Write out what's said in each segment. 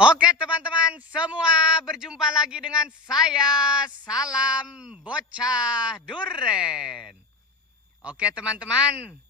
Oke teman-teman semua berjumpa lagi dengan saya Salam Bocah Duren. Oke teman-teman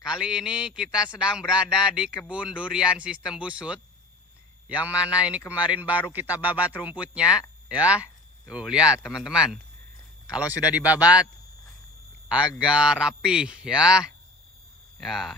Kali ini kita sedang berada di kebun durian sistem busut. Yang mana ini kemarin baru kita babat rumputnya ya. Tuh lihat teman-teman. Kalau sudah dibabat agak rapih ya. Ya.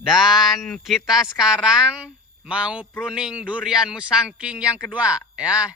Dan kita sekarang mau pruning durian musangking yang kedua ya.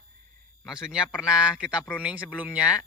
Maksudnya pernah kita pruning sebelumnya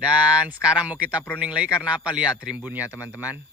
dan sekarang mau kita pruning lagi karena apa? Lihat rimbunnya teman-teman.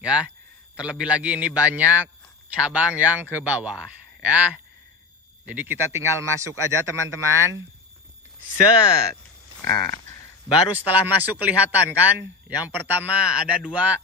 Ya. Terlebih lagi ini banyak cabang yang ke bawah ya. Jadi kita tinggal masuk aja teman-teman. Set. Nah, baru setelah masuk kelihatan kan? Yang pertama ada dua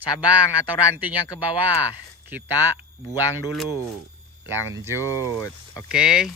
cabang atau ranting yang ke bawah kita buang dulu lanjut oke okay.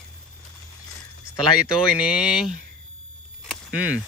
setelah itu ini hmm,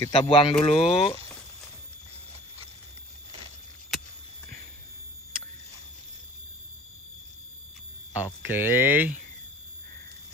kita buang dulu oke okay.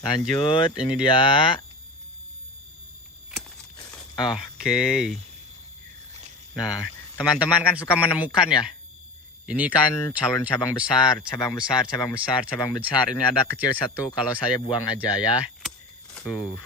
lanjut ini dia oke okay. nah teman-teman kan suka menemukan ya ini kan calon cabang besar, cabang besar, cabang besar, cabang besar. Ini ada kecil satu kalau saya buang aja ya. Uh.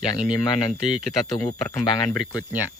Yang ini mah nanti kita tunggu perkembangan berikutnya.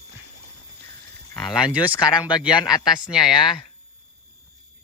Nah, lanjut sekarang bagian atasnya ya.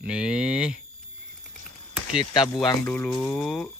Nih. Kita buang dulu.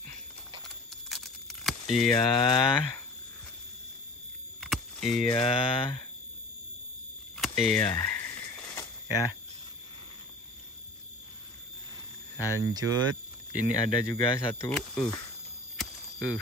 Iya. Iya. Iya. Ya. Lanjut. Ini ada juga satu. Uh. Uh.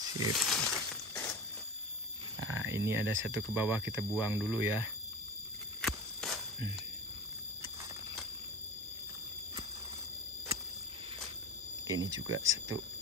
Sip. Nah ini ada satu ke bawah kita buang dulu ya. Hmm. ini juga satu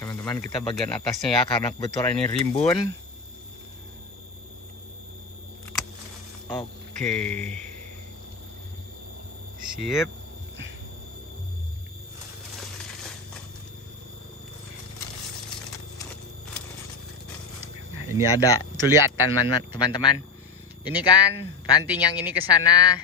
teman-teman kita bagian atasnya ya karena kebetulan ini rimbun. Oke. Sip. Nah, ini ada tuh lihat teman-teman. Ini kan ranting yang ini ke sana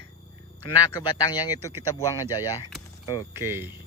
kena ke batang yang itu kita buang aja ya. Oke.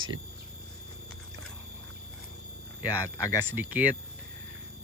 Okay. ya agak sedikit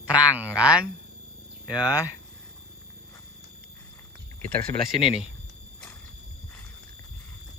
terang kan? Ya. Kita ke sebelah sini nih.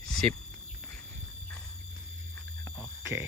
Sip. Oke.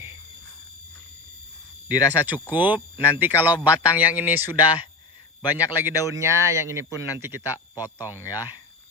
Dirasa cukup. Nanti kalau batang yang ini sudah banyak lagi daunnya yang ini pun nanti kita potong ya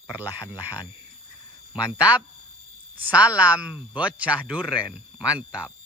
perlahan-lahan. Mantap salam bocah duren mantap